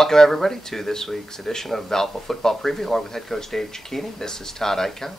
Welcome everybody to this week's edition of Valpo Football Preview along with head coach Dave Cecchini. This is Todd Eichow.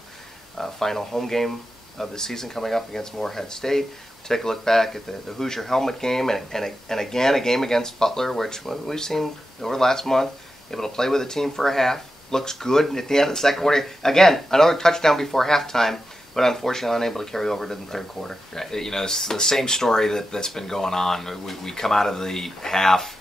Uh, final home game of the season coming up against Morehead State. We'll take a look back at the, the Hoosier helmet game and, and, and again a game against Butler which we've seen over the last month. Able to play with the team for a half. Looks good at the end of the second quarter. Again, another touchdown before halftime but unfortunately unable to carry over to the third quarter. Right. You know, it's the same story that, that's been going on. We, we come out of the half,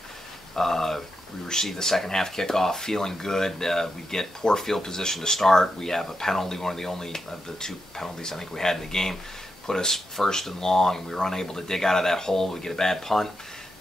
uh, we receive the second half kickoff feeling good. Uh, we get poor field position to start. We have a penalty, one of the only of the two penalties I think we had in the game, put us first and long. We were unable to dig out of that hole. We get a bad punt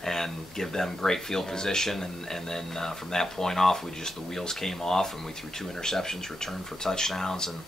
and give them great field position. And, and then uh, from that point off, we just the wheels came off, and we threw two interceptions, returned for touchdowns, and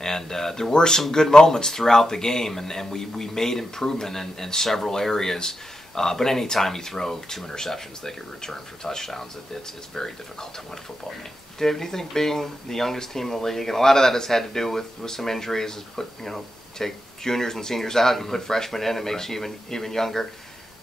and uh, there were some good moments throughout the game, and, and we, we made improvement in, in several areas. Uh, but anytime you throw two interceptions that get returned for touchdowns, it, it's, it's very difficult to win a football game. Dave, do you think being the youngest team in the league, and a lot of that has had to do with, with some injuries, is put you know take juniors and seniors out, you mm-hmm. put freshmen in, it makes right. you even even younger.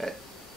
Uh,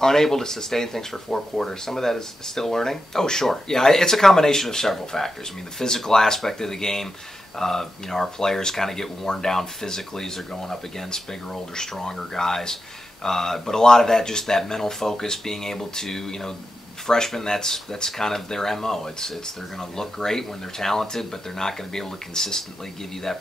unable to sustain things for four quarters. Some of that is still learning. Oh, sure. Yeah, it's a combination of several factors. I mean, the physical aspect of the game. Uh, you know, our players kind of get worn down physically as they're going up against bigger, older, stronger guys. Uh, but a lot of that, just that mental focus, being able to, you know, freshmen, that's that's kind of their mo. It's it's they're going to look great when they're talented, but they're not going to be able to consistently give you that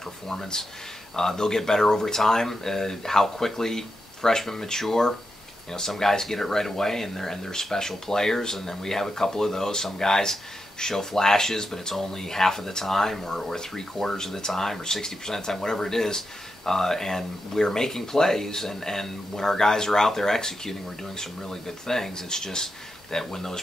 performance. Uh, they'll get better over time. Uh, how quickly freshmen mature, you know, some guys get it right away, and they're and they're special players, and then we have a couple of those. Some guys show flashes, but it's only half of the time, or, or three quarters of the time, or 60% of the time, whatever it is. Uh, and we're making plays, and, and when our guys are out there executing, we're doing some really good things. It's just that when those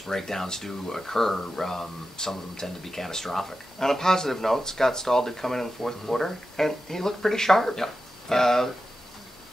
breakdowns do occur, um, some of them tend to be catastrophic. On a positive note, Scott Stahl did come in in the 4th mm-hmm. quarter, and he looked pretty sharp. Yep. Yeah. Uh,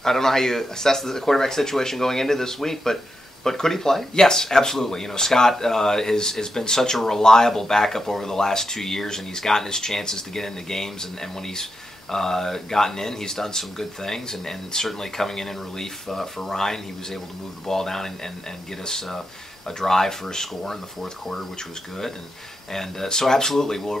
I don't know how you assess the quarterback situation going into this week, but but could he play? Yes, absolutely. You know, Scott uh, has, has been such a reliable backup over the last two years, and he's gotten his chances to get into games. And, and when he's uh, gotten in, he's done some good things. And, and certainly coming in in relief uh, for Ryan, he was able to move the ball down and, and, and get us uh, a drive for a score in the fourth quarter, which was good. And and uh, so absolutely, we're,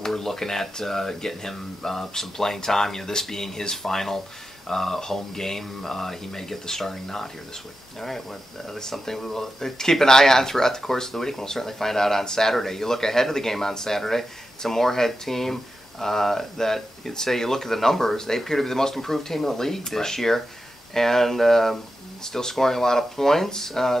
we're looking at uh, getting him some playing time. You know, this being his final uh, home game, uh, he may get the starting nod here this week. All right, well, that is something we will keep an eye on throughout the course of the week, and we'll certainly find out on Saturday. You look ahead of the game on Saturday, it's a Morehead team uh, that you'd say you look at the numbers, they appear to be the most improved team in the league this right. year, and um, still scoring a lot of points. Uh,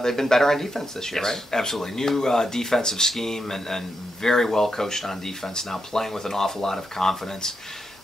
they've been better on defense this year, yes, right? Absolutely. New uh, defensive scheme and, and very well coached on defense now, playing with an awful lot of confidence.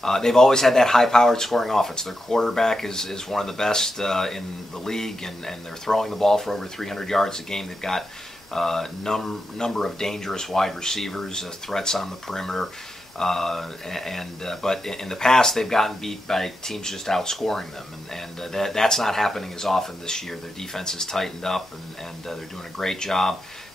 Uh, they've always had that high-powered scoring offense. Their quarterback is, is one of the best uh, in the league, and, and they're throwing the ball for over 300 yards a game. They've got a uh, num- number of dangerous wide receivers, uh, threats on the perimeter. Uh, and uh, but in, the past they've gotten beat by teams just outscoring them, and, and that that's not happening as often this year. Their defense has tightened up, and, and they're doing a great job.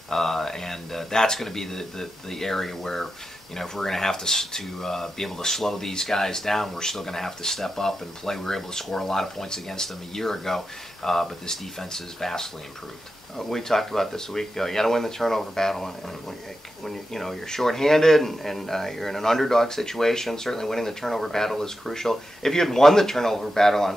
and that's going to be the, the, the area where you know, if we're going to have to to uh, be able to slow these guys down, we're still going to have to step up and play. We were able to score a lot of points against them a year ago, uh, but this defense is vastly improved. Uh, we talked about this a week ago. You got to win the turnover battle, and, and when, you, when you, you know you're shorthanded and, and uh, you're in an underdog situation, certainly winning the turnover battle is crucial. If you had won the turnover battle on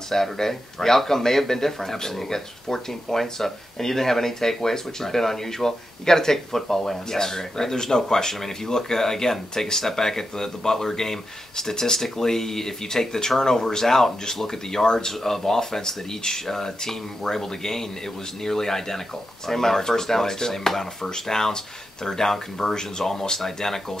Saturday, right. the outcome may have been different. Absolutely, you get 14 points, uh, and you didn't have any takeaways, which has right. been unusual. You got to take the football away on yes. Saturday. Right? There's no question. I mean, if you look uh, take a step back at the the Butler game. Statistically, if you take the turnovers out and just look at the yards of offense that each uh, team were able to gain, it was nearly identical. Same amount of first downs play, Same amount of first downs. Third down conversions almost identical.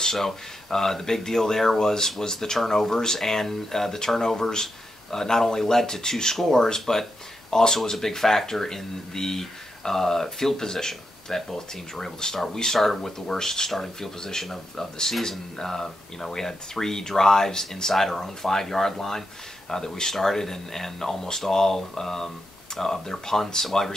So uh, the big deal there was was the turnovers, and uh, the turnovers uh, not only led to two scores, but also was a big factor in the uh, field position that both teams were able to start. We started with the worst starting field position of, of the season. Uh, you know, we had three drives inside our own five yard line uh, that we started, and, and almost all um, uh, of their punts. Well, every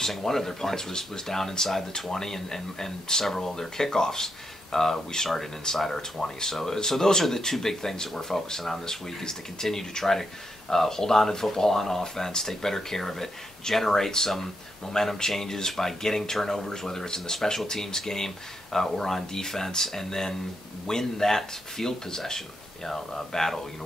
single one of their punts was, was down inside the 20, and, and, and several of their kickoffs. Uh, we started inside our 20. So, so those are the two big things that we're focusing on this week: is to continue to try to uh, hold on to the football on offense, take better care of it, generate some momentum changes by getting turnovers, whether it's in the special teams game uh, or on defense, and then win that field possession you know, uh, battle. You know,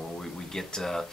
where we, we get uh,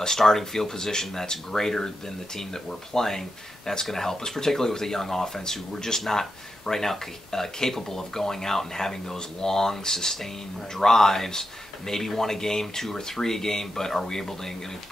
a starting field position that's greater than the team that we're playing, that's going to help us, particularly with a young offense who we're just not right now ca- uh, capable of going out and having those long, sustained Right. drives. Maybe one a game, two or three a game, but are we able to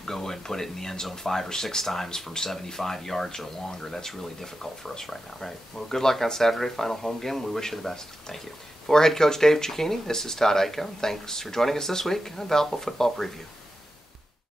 go and put it in the end zone five or six times from 75 yards or longer? That's really difficult for us right now. Right. Well, good luck on Saturday, final home game. We wish you the best. Thank you. For head coach Dave Cecchini, this is Todd Eichel. Thanks for joining us this week on Valpo Football Preview.